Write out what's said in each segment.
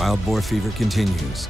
Wild Boar Fever continues.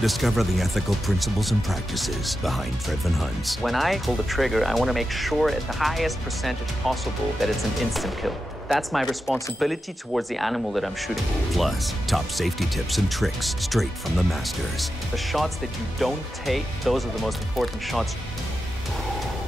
Discover the ethical principles and practices behind Fredvin Hunts. When I pull the trigger, I want to make sure at the highest percentage possible that it's an instant kill. That's my responsibility towards the animal that I'm shooting. Plus, top safety tips and tricks straight from the masters. The shots that you don't take, those are the most important shots.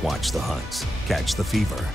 Watch the hunts, catch the fever.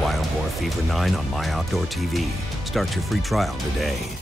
Wild Boar Fever 9 on My Outdoor TV. Start your free trial today.